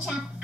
chapter.